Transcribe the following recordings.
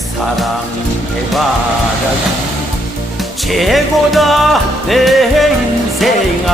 사랑해봐라 최고다 내 인생아.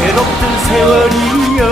괴롭던 세월이여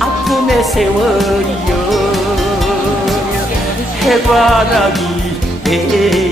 아픔의 세월이여. 해바라기 내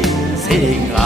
인생아.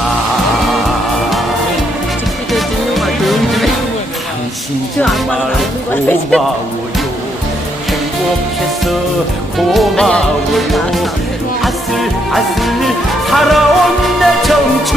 당신 정말 고마워요. 행복해서 고마워요. 아슬 아슬 살아온 내 청춘.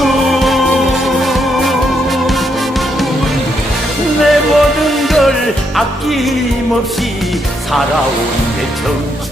내 모든 걸 아낌없이 살아온 내 청춘.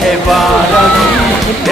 해바라기 내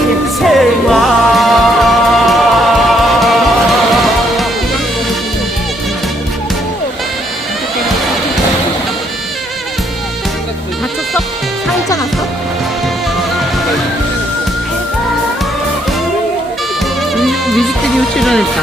인생아 다쳤어? 상처 났어? 뮤- 뮤직비디오 출연했다.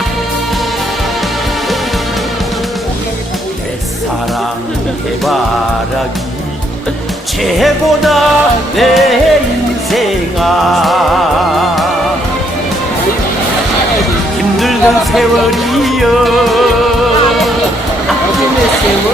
내 사랑 해바라기 최고다 내 인생아 힘들던 세월이여 아픔의 세월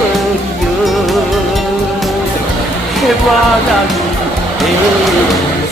해바라기 내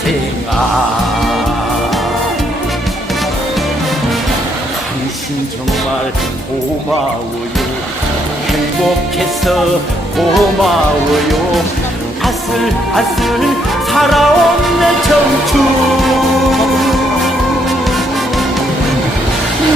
인생아. 당신 정말 고마워요. 행복해서 고마워요. 아슬아슬 살아온 내 청춘.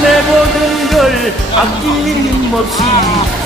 내 모든 걸 아낌없이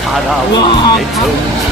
살아온 내 청춘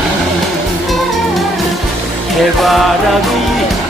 해바라기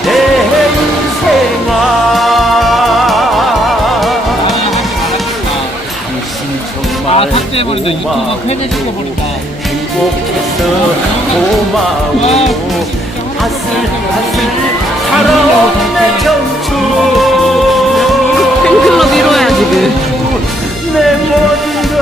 내 인생아 당신 정말 아, 삭제해버린다. 유튜브. 행복해서 고마워 아슬아슬 살아온 내 청춘 팬클럽 1호야, 지금. 내 모든 걸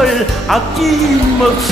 아낌없이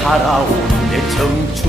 살아온 내 청춘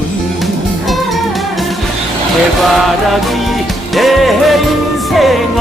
해바라기 내 인생아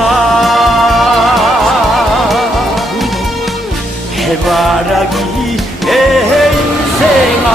해바라기 내 인생아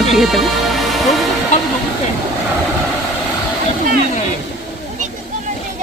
어떻게 했다고?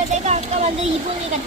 내가 아까 만든 이봉이 같은